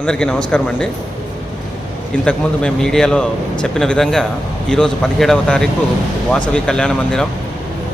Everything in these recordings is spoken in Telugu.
అందరికీ నమస్కారం అండి. ఇంతకుముందు మేము మీడియాలో చెప్పిన విధంగా ఈరోజు పదిహేడవ తారీఖు వాసవి కళ్యాణ మందిరం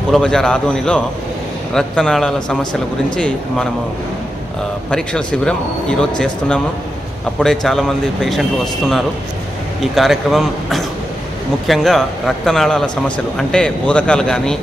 పులబజార్ ఆదోనిలో రక్తనాళాల సమస్యల గురించి మనము పరీక్షల శిబిరం ఈరోజు చేస్తున్నాము. అప్పుడే చాలామంది పేషెంట్లు వస్తున్నారు. ఈ కార్యక్రమం ముఖ్యంగా రక్తనాళాల సమస్యలు అంటే బోధకాలు కానీ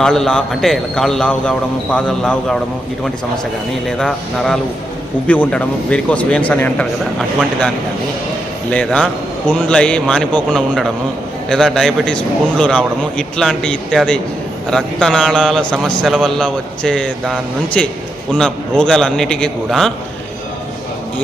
కాళ్ళు లా అంటే కాళ్ళు లావు కావడము పాదాలు లావు కావడము ఇటువంటి సమస్య కానీ లేదా నరాలు ఉబ్బి ఉండడం వెరికోస్ వెయిన్స్ అని అంటారు కదా అటువంటి దాన్ని కానీ లేదా పుండ్లై మానిపోకుండా ఉండడము లేదా డయాబెటీస్ పుండ్లు రావడము ఇట్లాంటి ఇత్యాది రక్తనాళాల సమస్యల వల్ల వచ్చే దాని నుంచి ఉన్న రోగాలన్నిటికీ కూడా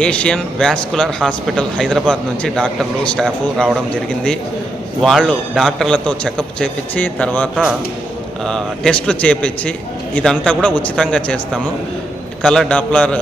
ఏషియన్ వ్యాస్కులర్ హాస్పిటల్ హైదరాబాద్ నుంచి డాక్టర్లు స్టాఫ్ రావడం జరిగింది. వాళ్ళు డాక్టర్లతో చెకప్ చేపించి తర్వాత టెస్టులు చేపించి ఇదంతా కూడా ఉచితంగా చేస్తాము. కలర్ డాప్లర్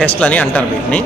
టెస్ట్లు అని అంటారు వీటిని.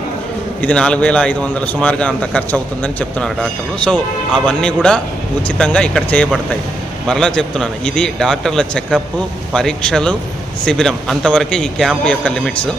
ఇది నాలుగు వేల ఐదు వందల సుమారుగా అంత ఖర్చు అవుతుందని చెప్తున్నారు డాక్టర్లు. సో అవన్నీ కూడా ఉచితంగా ఇక్కడ చేయబడతాయి. మరలా చెప్తున్నాను ఇది డాక్టర్ల చెకప్ పరీక్షలు శిబిరం అంతవరకే ఈ క్యాంప్ యొక్క లిమిట్స్.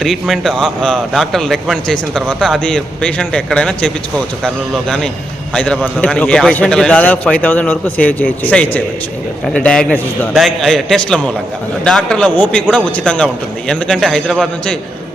ట్రీట్మెంట్ డాక్టర్లు రికమెండ్ చేసిన తర్వాత అది పేషెంట్ ఎక్కడైనా చేపించుకోవచ్చు కర్నూలులో కానీ హైదరాబాద్లో కానీ ఒక ఏ పేషెంట్ హాస్పిటల్ దాదాపు ఫైవ్ థౌసండ్ వరకు సేవ్ చేయొచ్చు. సేవ్ చేయవచ్చు. అంటే డయాగ్నోసిస్ టెస్ట్ల మూలంగా. డాక్టర్ల ఓపీ కూడా ఉచితంగా ఉంటుంది. ఎందుకంటే హైదరాబాద్ నుంచి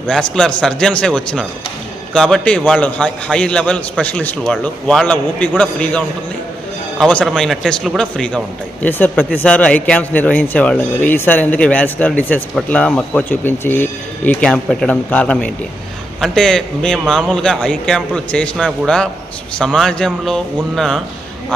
వాస్కులర్ సర్జన్సే వచ్చినారు. కాబట్టి వాళ్ళు హై హై లెవెల్ స్పెషలిస్టులు వాళ్ళు. వాళ్ళ ఓపీ కూడా ఫ్రీగా ఉంటుంది. అవసరమైన టెస్టులు కూడా ఫ్రీగా ఉంటాయి. ఎస్ సార్ ప్రతిసారి ఐ క్యాంప్స్ నిర్వహించే వాళ్ళు మీరు. ఈసారి ఎందుకు వ్యాస్కులర్ డిసీజ్ పట్ల మక్కువ చూపించి ఈ క్యాంప్ పెట్టడం కారణం ఏంటి? అంటే మేము మామూలుగా ఐ క్యాంపులు చేసినా కూడా సమాజంలో ఉన్న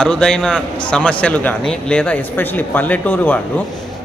అరుదైన సమస్యలు కానీ లేదా ఎస్పెషల్లీ పల్లెటూరు వాళ్ళు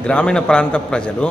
గ్రామీణ ప్రాంత ప్రజలు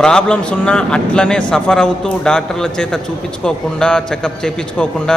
ప్రాబ్లమ్స్ ఉన్నా అట్లనే సఫర్ అవుతూ డాక్టర్ల చేత చూపించుకోకుండా చెకప్ చేయించుకోకుండా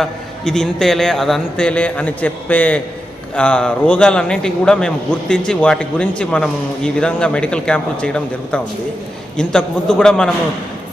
ఇది ఇంతేలే అది అంతేలే అని చెప్పే రోగాలన్నింటికి కూడా మేము గుర్తించి వాటి గురించి మనము ఈ విధంగా మెడికల్ క్యాంపులు చేయడం జరుగుతూ ఉంది. ఇంతకు ముందు కూడా మనము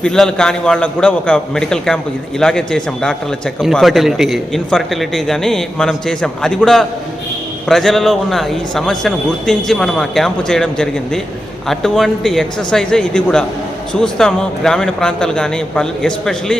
పిల్లలు కాని వాళ్ళకు కూడా ఒక మెడికల్ క్యాంప్ ఇది- ఇలాగే చేసాం డాక్టర్ల చెకప్ Infertility. ఇన్ఫర్టిలిటీ కానీ మనం చేసాం అది కూడా ప్రజలలో ఉన్న ఈ సమస్యను గుర్తించి మనం ఆ క్యాంపు చేయడం జరిగింది. అటువంటి ఎక్సర్సైజే ఇది కూడా. చూస్తాము గ్రామీణ ప్రాంతాలు కానీ పల్లె ఎస్పెషలీ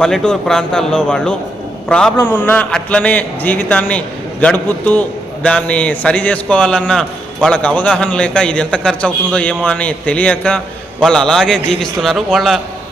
పల్లెటూరు ప్రాంతాల్లో వాళ్ళు ప్రాబ్లం ఉన్నా అట్లనే జీవితాన్ని గడుపుతూ దాన్ని సరి చేసుకోవాలన్న వాళ్ళకి అవగాహన లేక ఇది ఎంత ఖర్చు అవుతుందో ఏమో అని తెలియక వాళ్ళు అలాగే జీవిస్తున్నారు. వాళ్ళ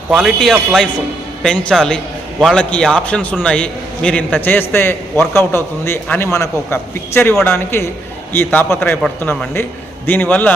క్వాలిటీ ఆఫ్ లైఫ్ పెంచాలి. వాళ్ళకి ఆప్షన్స్ ఉన్నాయి. మీరు ఇంత చేస్తే వర్కౌట్ అవుతుంది అని మనకు ఒక పిక్చర్ ఇవ్వడానికి ఈ తాపత్రయపడుతున్నామండి. దీనివల్ల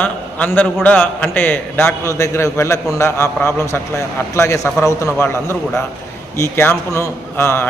అందరూ కూడా అంటే డాక్టర్ల దగ్గరకు వెళ్ళకుండా ఆ ప్రాబ్లమ్స్ అట్లా అట్లాగే సఫర్ అవుతున్న వాళ్ళందరూ కూడా ఈ క్యాంపును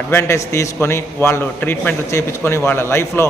అడ్వాంటేజ్ తీసుకొని వాళ్ళు ట్రీట్మెంట్లు చేయించుకొని వాళ్ళ లైఫ్లో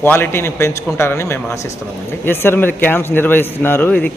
క్వాలిటీని పెంచుకుంటారని మేము ఆశిస్తున్నామండి. ఎస్ సార్ మీరు క్యాంప్స్ నిర్వహిస్తున్నారు. ఇది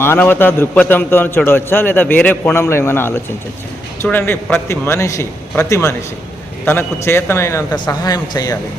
మానవతా దృక్పథంతో చూడవచ్చా లేదా వేరే కోణంలో ఏమైనా ఆలోచించవచ్చు? చూడండి ప్రతి మనిషి ప్రతి మనిషి తనకు చేతనైనంత సహాయం చేయాలి.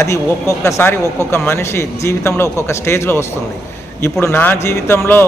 అది ఒక్కొక్కసారి ఒక్కొక్క మనిషి జీవితంలో ఒక్కొక్క స్టేజ్లో వస్తుంది. ఇప్పుడు నా జీవితంలో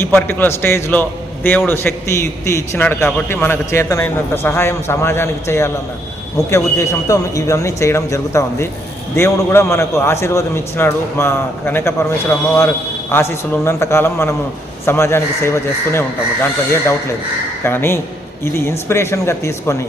ఈ పర్టికులర్ స్టేజ్లో దేవుడు శక్తి యుక్తి ఇచ్చినాడు కాబట్టి మనకు చేతనైనంత సహాయం సమాజానికి చేయాలన్న ముఖ్య ఉద్దేశంతో ఇవన్నీ చేయడం జరుగుతూ ఉంది. దేవుడు కూడా మనకు ఆశీర్వాదం ఇచ్చినాడు. మా కనక పరమేశ్వర అమ్మవారు ఆశీస్సులు ఉన్నంతకాలం మనము సమాజానికి సేవ చేస్తూనే ఉంటాము. దాంట్లో ఏ డౌట్ లేదు. కానీ ఇది ఇన్స్పిరేషన్గా తీసుకొని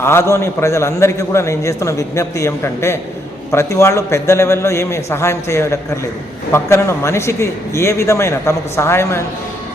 ఆదోని ప్రజలందరికీ కూడా నేను చేస్తున్న విజ్ఞప్తి ఏమిటంటే ప్రతి వాళ్ళు పెద్ద లెవెల్లో ఏమీ సహాయం చేయక్కర్లేదు. పక్కన మనిషికి ఏ విధమైన తమకు సహాయం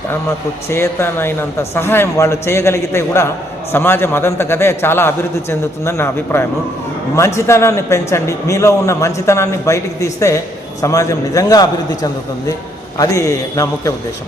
తమకు చేతనైనంత సహాయం వాళ్ళు చేయగలిగితే కూడా సమాజం అదంతకదే చాలా అభివృద్ధి చెందుతుందని నా అభిప్రాయము. మంచితనాన్ని పెంచండి. మీలో ఉన్న మంచితనాన్ని బయటికి తీస్తే సమాజం నిజంగా అభివృద్ధి చెందుతుంది. అది నా ముఖ్య ఉద్దేశం.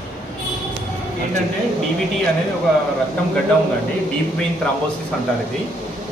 ఏంటంటే డీబీటీ అనేది ఒక రక్తం గడ్డ ఉందండి. డీప్ వెయిన్ థ్రాంబోసిస్ అంటారు ఇది.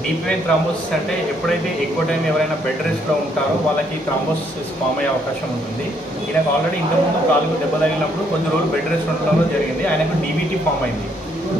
డీప్ వెయిన్ థ్రాంబోసిస్ అంటే ఎప్పుడైతే ఎక్కువ టైం ఎవరైనా బెడ్ రెస్ట్లో ఉంటారో వాళ్ళకి థ్రాంబోసిస్ ఫామ్ అయ్యే అవకాశం ఉంటుంది. ఈయనకు ఆల్రెడీ ఇంతకుముందు కాలుకు దెబ్బ తగిలినప్పుడు కొన్ని రోజులు బెడ్ రెస్ట్ ఉండడంలో జరిగింది. ఆయనకు డీబీటీ ఫామ్ అయింది.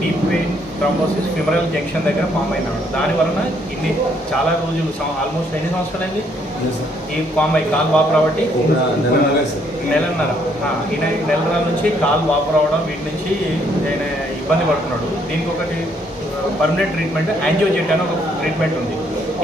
Deep vein thrombosis femoral junction దగ్గర ఫామ్ అయినాడు. దాని వలన ఇన్ని చాలా రోజులు ఆల్మోస్ట్ ఎన్ని సంవత్సరాలు అయింది? ఈ ఫామ్ అయ్యి కాలు వాపు రాబట్టి? నెలన్నర ఈయన నెల రోజుల నుంచి కాలు వాపు రావడం వీటి నుంచి ఆయన ఇబ్బంది పడుతున్నాడు. దీనికి ఒకటి పర్మనెంట్ ట్రీట్మెంట్ యాంజియోజెట్ అని ఒక ట్రీట్మెంట్ ఉంది.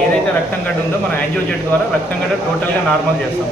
ఏదైతే రక్తం గడ్డ ఉందో మన యాంజియోజెట్ ద్వారా రక్తం గడ్డ టోటల్గా నార్మల్ చేస్తాం.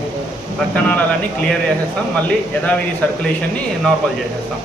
రక్తనాళాలన్నీ క్లియర్ చేసేస్తాం. మళ్ళీ యథావిధి సర్క్యులేషన్ని నార్మల్ చేసేస్తాం.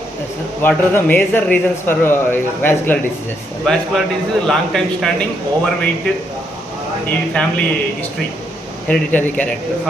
What are the major reasons for vascular diseases vascular disease long time standing over weight ఈ family history hereditary character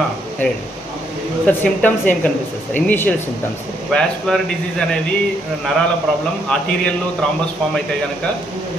sir symptoms ఏం కనిపిస్తుంది sir initial symptoms vascular disease అనేది నరాల ప్రాబ్లం ఆర్టీరియల్లో థ్రాంబస్ ఫామ్ అయితే కనుక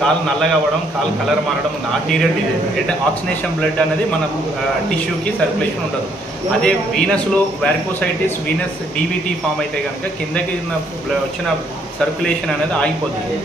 కాలు నల్లగా అవ్వడం కాలు కలర్ మారడం ఆర్టీరియల్ డిజీజ్ అంటే ఆక్సినేషన్ బ్లడ్ అనేది మన టిష్యూకి సర్క్యులేషన్ ఉండదు. అదే వీనస్లో వ్యారికోసైటిస్ వీనస్ డీవీటీ ఫామ్ అయితే కనుక కిందకి వచ్చిన సర్క్యులేషన్ అనేది ఆగిపోతుంది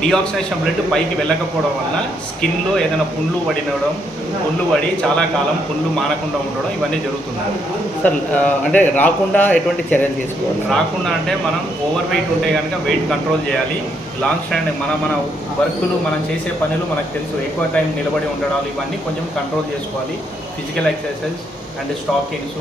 డిఆక్సినేషన్ బ్లడ్ పైకి వెళ్ళకపోవడం వల్ల స్కిన్లో ఏదైనా పుండ్లు పడినడం పుండ్లు పడి చాలా కాలం పుండ్లు మానకుండా ఉండడం ఇవన్నీ జరుగుతున్నాయి. సార్ అంటే రాకుండా ఎటువంటి చర్యలు తీసుకోవాలి? రాకుండా అంటే మనం ఓవర్ వెయిట్ ఉంటే కనుక వెయిట్ కంట్రోల్ చేయాలి. లాంగ్ స్టాండ్ మన మన వర్కులు మనం చేసే పనులు మనకు తెలుసు. ఎక్కువ టైం నిలబడి ఉండడాలు ఇవన్నీ కొంచెం కంట్రోల్ చేసుకోవాలి. ఫిజికల్ ఎక్సర్సైజ్ అండ్ స్టాకింగ్స్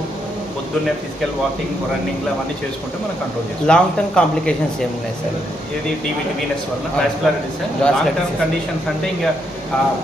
పొద్దున్నే ఫిజికల్ వాకింగ్ రన్నింగ్ అవన్నీ చేసుకుంటే మనం కంట్రోల్ చేసుకోవాలి లాంగ్ టర్మ్ కాంప్లికేషన్స్ ఏమున్నాయి సార్? ఇది డీవీటీ వీనస్ వల్ల? Disease Vascular long term. Conditions అంటే ఇంకా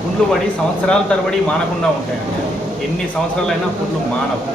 పుండ్లు పడి సంవత్సరాల తరబడి మానకుండా ఉంటాయండి. ఎన్ని సంవత్సరాలైనా పుండ్లు మానవు.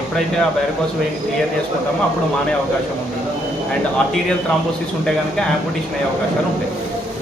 ఎప్పుడైతే ఆ వెరకోస్ వెయిన్ క్లియర్ చేసుకుంటామో అప్పుడు మానే అవకాశం ఉంది. అండ్ ఆర్టీరియల్ థ్రాంబోసిస్ ఉంటే కనుక యాంపుటేషన్ అయ్యే అవకాశాలు ఉంటాయి.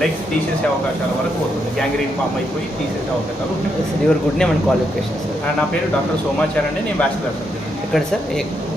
లెగ్స్ తీసేసే అవకాశాల వరకు పోతుంది. గ్యాంగ్రీన్ ఫామ్ అయిపోయి తీసేసే అవకాశాలు ఉంటాయి. Your good name and qualification sir నా పేరు డాక్టర్ సోమాచార్ అండి. నేను వాస్కులర్ సర్జన్. ఎక్కడ sir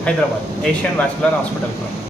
Hyderabad. Asian vascular hospital.